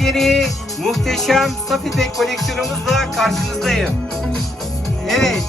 Yepyeni muhteşem Safipek koleksiyonumuzla karşınızdayım. Evet,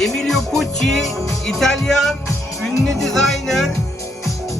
Emilio Pucci, İtalyan ünlü designer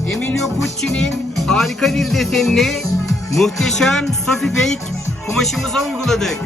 Emilio Pucci'nin harika bir desenini muhteşem Safipek kumaşımıza uyguladık.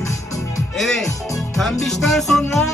Evet, pembişten sonra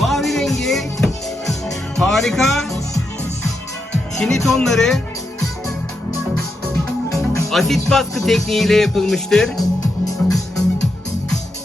mavi rengi harika çini tonları asit baskı tekniğiyle yapılmıştır.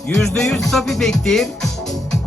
%100 saf ipektir.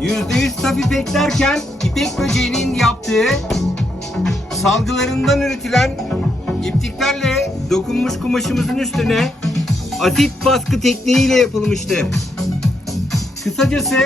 %100 saf ipek ipek böceğinin yaptığı salgılarından üretilen ipliklerle dokunmuş kumaşımızın üstüne asit baskı tekniğiyle yapılmıştır. Kısacası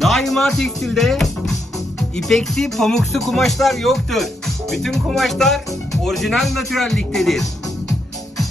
daima tekstilde ipeksi pamuksu kumaşlar yoktur. Bütün kumaşlar orijinal natürelliktedir.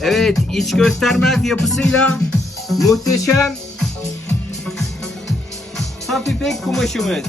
Evet, iç göstermez yapısıyla muhteşem saf ipek kumaşımız.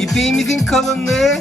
İpeğimizin kalınlığı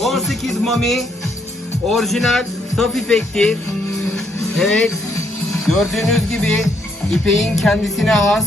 18 mami orijinal saf ipektir. Evet, gördüğünüz gibi ipeğin kendisine has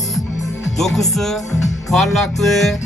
dokusu, parlaklığı,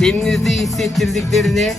teninizde hissettirdiklerini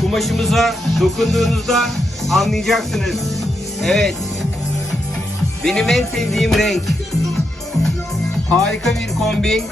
kumaşımıza dokunduğunuzda anlayacaksınız. Evet. Benim en sevdiğim renk. Harika bir kombin.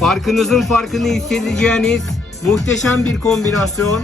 Farkınızın farkını hissedeceğiniz muhteşem bir kombinasyon.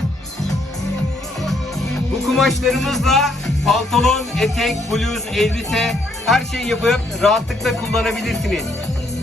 Bu kumaşlarımızla pantolon, etek, bluz, elbise her şeyi yapıp rahatlıkla kullanabilirsiniz.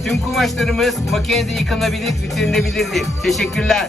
Tüm kumaşlarımız makinede yıkanabilir, bitirilebilirdir. Teşekkürler.